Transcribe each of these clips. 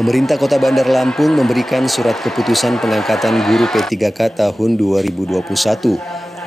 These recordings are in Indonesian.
Pemerintah Kota Bandar Lampung memberikan surat keputusan pengangkatan guru P3K tahun 2021.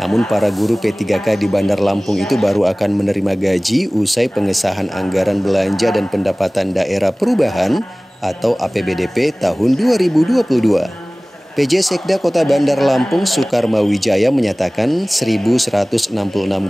Namun para guru P3K di Bandar Lampung itu baru akan menerima gaji usai pengesahan anggaran belanja dan pendapatan daerah perubahan atau APBDP tahun 2022. PJ Sekda Kota Bandar Lampung Soekarma Wijaya menyatakan 1.166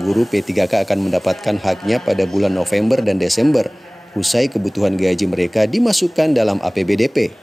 guru P3K akan mendapatkan haknya pada bulan November dan Desember usai kebutuhan gaji mereka dimasukkan dalam APBDP.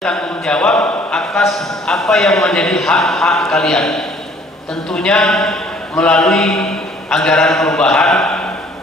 Tanggung jawab atas apa yang menjadi hak-hak kalian. Tentunya melalui anggaran perubahan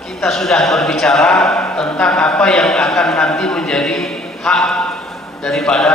kita sudah berbicara tentang apa yang akan nanti menjadi hak daripada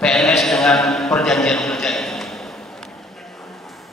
PNS dengan perjanjian kerja ini.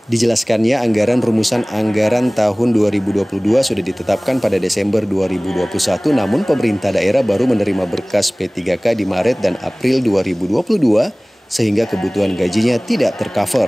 Dijelaskannya anggaran rumusan anggaran tahun 2022 sudah ditetapkan pada Desember 2021 namun pemerintah daerah baru menerima berkas P3K di Maret dan April 2022 sehingga kebutuhan gajinya tidak tercover.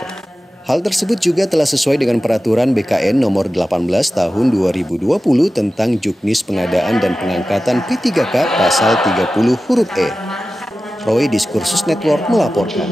Hal tersebut juga telah sesuai dengan peraturan BKN nomor 18 tahun 2020 tentang juknis pengadaan dan pengangkatan P3K pasal 30 huruf E. Roy Diskursus Network melaporkan.